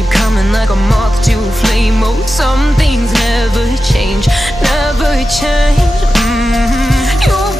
keep coming like a moth to a flame. Oh, some things never change, never change. Mhm. You